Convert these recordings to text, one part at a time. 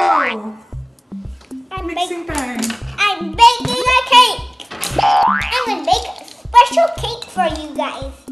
I'm Mixing time. I'm baking a cake. I'm going to bake a special cake for you guys.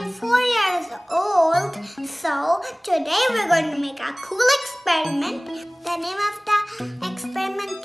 I'm four years old. So today we're going to make a cool experiment. The name of the experiment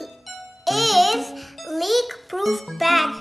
is leak-proof bag.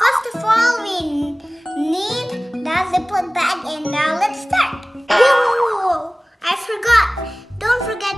First of all, we need the Ziploc bag and now let's start. Whoa, I forgot. Don't forget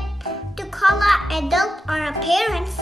to call our adult or a parents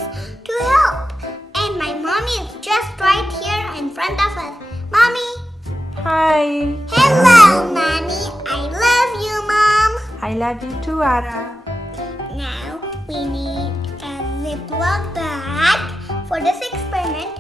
Love you too, Aara. Now we need a Ziploc bag for this experiment.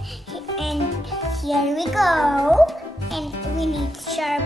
And here we go. And we need sharp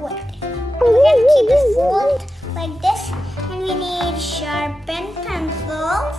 wood. We can keep it fold like this. And we need sharpened pencils.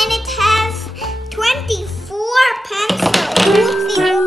And it has 24 pencils.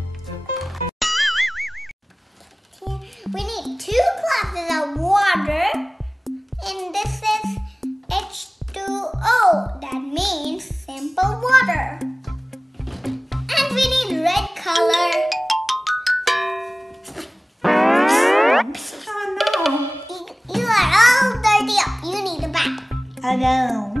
Adão.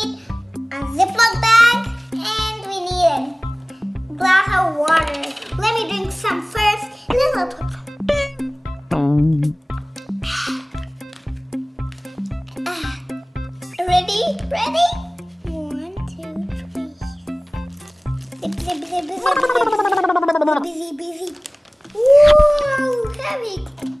Komik.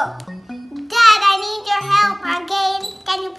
Dad, I need your help again. Can you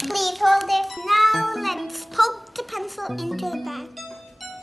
please hold this. Now let's poke the pencil into the bag.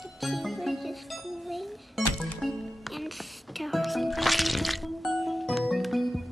The paper is going and starting.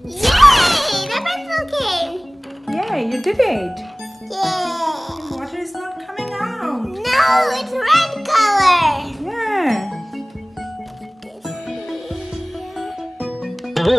Yay! The pencil came! Yay, you did it! Yay! The water is not coming out. No, it's red color!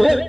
Yeah.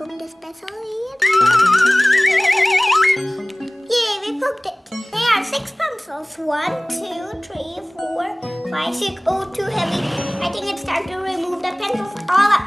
This pencil in. Yay, we poked it. There are six pencils. One, two, three, four, five, six. Oh, too heavy. I think it's time to remove the pencils all up.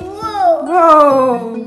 Whoa! Whoa!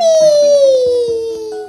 Yippee!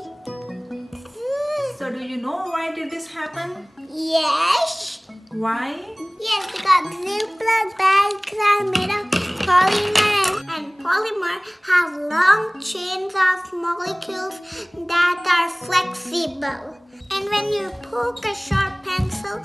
so do you know why did this happen? Yes. Why? Yes, because Ziploc bags are made of polymer and polymer have long chains of molecules that are flexible. And when you poke a sharp pencil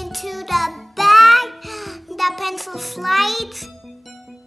into the bag, the pencil slides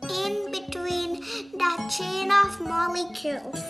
in between the chain of molecules.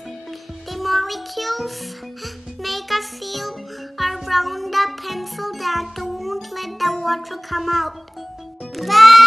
The molecules make a seal around the pencil that won't let the water come out. Bye!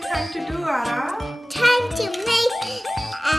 What are you trying to do, Aara? Time to make a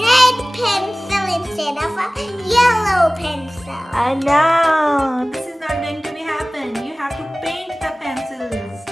red pencil instead of a yellow pencil. I know. This is not going to be happen. You have to paint the pencils.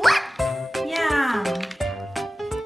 What? Yeah.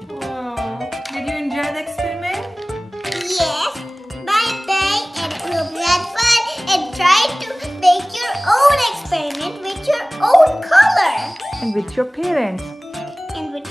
Whoa. Did you enjoy the experiment? Yes. Bye bye and hope you had fun and try to make your own experiment with your own color. And with your parents.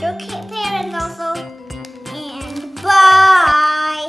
Your parents also. And bye.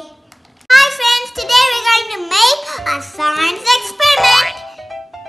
Hi friends, today we're going to make a science experiment.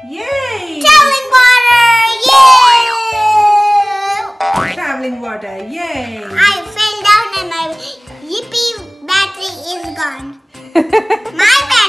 Yay! Traveling water! Yay! Traveling water. Yay! I fell down and my yippee battery is gone. My battery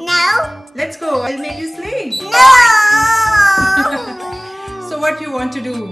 No? Let's go. I'll make you sleep. No! So what you want to do?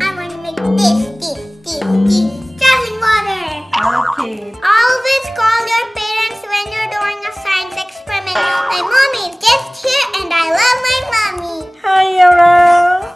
I want to make this, this, this, this. Traveling water. Okay. Always call your parents when you're doing a science experiment. My mommy is just here and I love my mommy. Hi, Yara.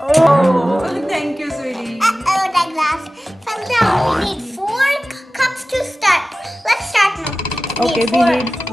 Oh, thank you, sweetie. Uh-oh, the glass fell down. We need four cups to start. Let's start now. Okay, we four. need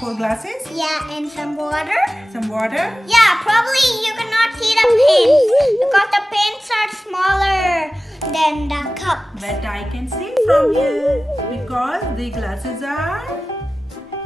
four glasses, Yeah, and some water. some water. Yeah, probably you cannot see the pins because the pins are smaller than the cup. But I can see from here because the glasses are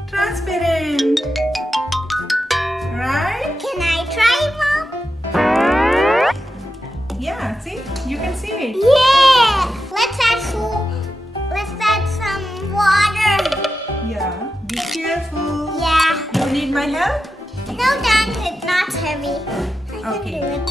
transparent. Right? Can I try, Mom? Yeah, see? You can see it. Yeah. Let's add. Be careful. Yeah. You need my help? No, Dan, it's not heavy. I can do it.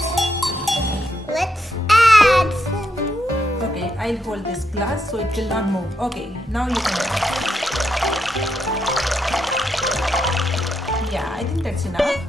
Let's add some. Okay, I'll hold this glass so it will not move. Okay, now you can. Yeah, I think that's enough.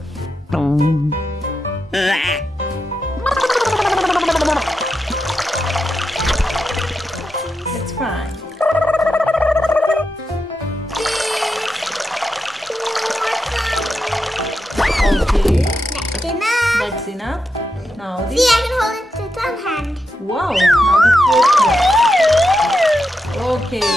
That's enough. Now See. I can hold it third hand. Wow, now the fourth one. Okay.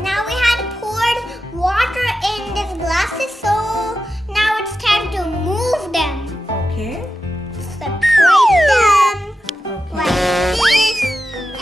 Now we had poured water in these glasses, so now it's time to move them. Okay. Separate them Okay. like this.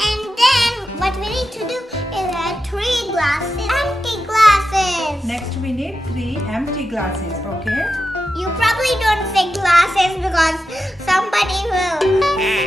And then what we need to do is add three glasses, empty glasses. Next we need three empty glasses. Okay. Probably don't say glasses because somebody will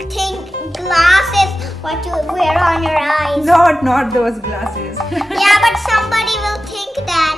think glasses what you wear on your eyes. Not not those glasses. Yeah, but somebody will think that.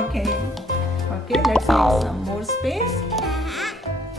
okay. Okay. Let's make some more space.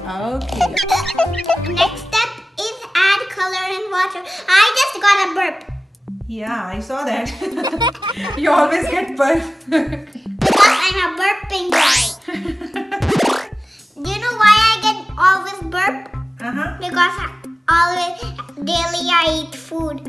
Okay. Next step is add color and water. I just got a burp Yeah, I saw that. you always get burp. because I'm a burping guy. Do you know why I get always burp? uh-huh. Because I always daily I eat food.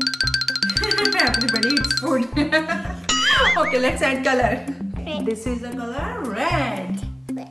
Everybody eats food. okay, let's add color. Red. This is the color red. Wait,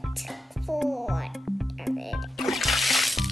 four. Red.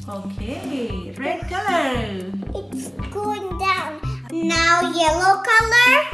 Okay, red color. It's going down. Now yellow color.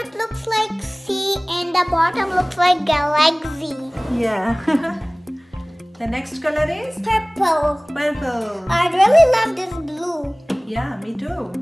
It looks like sea and the bottom looks like galaxy. Yeah. the next color is Purple. purple. I really love this blue. Yeah, me too.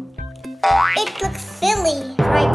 It looks silly, right?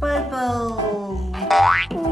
Purple.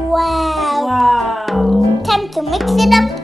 Wow. Wow. Time to mix it up.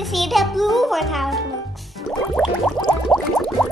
To see the blue with how it looks.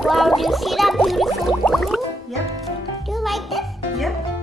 Wow, do you see that beautiful blue? Yep. Do you like this? Yep.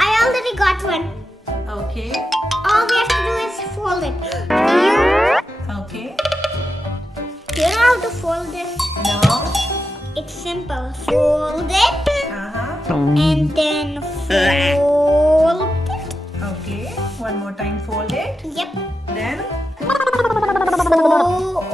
I already got one. Okay. All we have to do is fold it. You, Okay. do you know how to fold this? No. It's simple. Fold it Uh-huh. and then fold it. Okay. One more time fold it. Yep. Then Fold.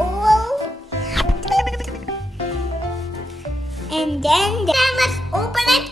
And then, then let's open it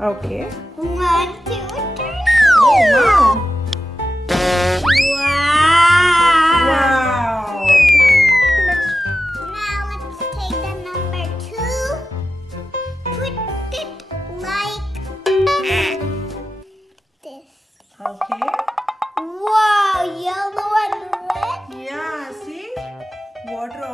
Okay. One, two, three. Oh wow.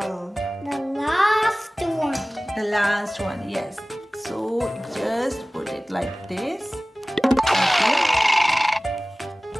The last one. The last one, yes. So just put it like this. Okay.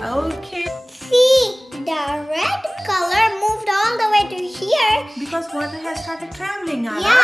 Okay. See, the red color moved all the way to here. Because water has started traveling, Nala. Yeah,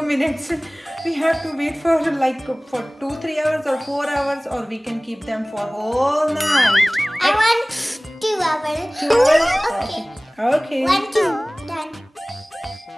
few minutes. We have to wait for like for two, three hours or four hours, or we can keep them for whole night. I want two hours. Two hours? Okay. Okay. One, two, done.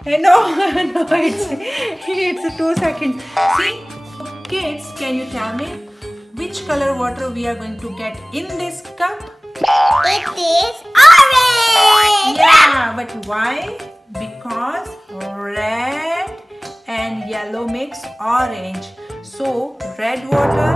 Hey, no, no, it's it's two seconds. See, kids, can you tell me which color water we are going to get in this cup? It is orange. Yeah, but why? Because red and yellow makes orange. So red water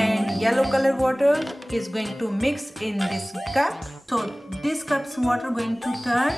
and yellow color water is going to mix in this cup. So this cup's water going to turn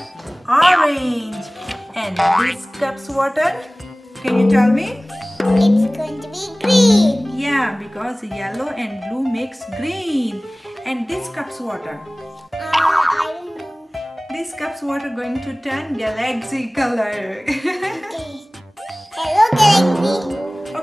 orange and this cup's water, can you tell me? It's going to be green. Yeah, because yellow and blue makes green. And this cup's water, Uh, I don't know. this cup's water going to turn galaxy color.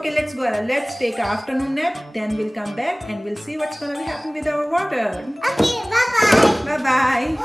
okay, let's go. Let's take our afternoon nap. Then we'll come back and we'll see what's gonna be happen with our water. Okay, bye-bye. Bye bye.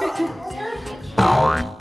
Wow!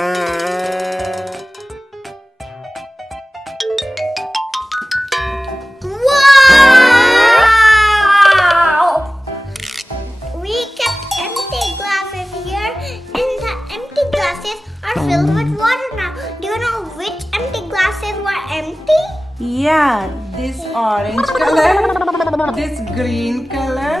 Are filled with water now. Do you know which empty glasses were empty? Yeah, this orange color, this green color,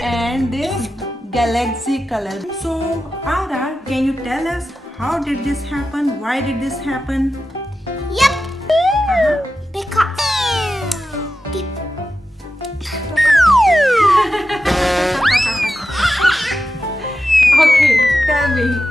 and this galaxy color. So, Aara, can you tell us how did this happen? Why did this happen?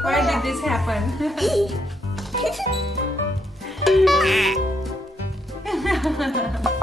Why did this happen?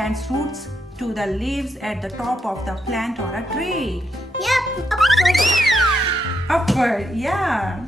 plant's roots to the leaves at the top of the plant or a tree? Yep, upward. Upward, yeah.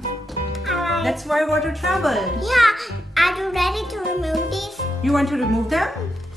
Alright. That's why water traveled. Yeah, are you ready to remove these? You want to remove them?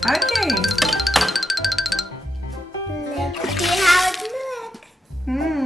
Okay. Let's see how it looks. Hmm.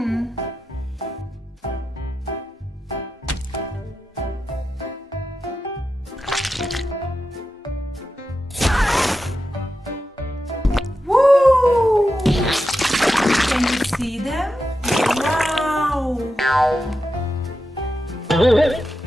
No. Wow!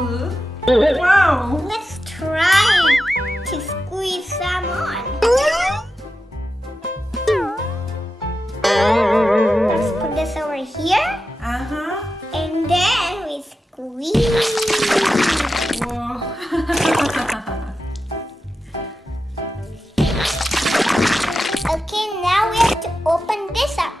Okay, now we have to open this up.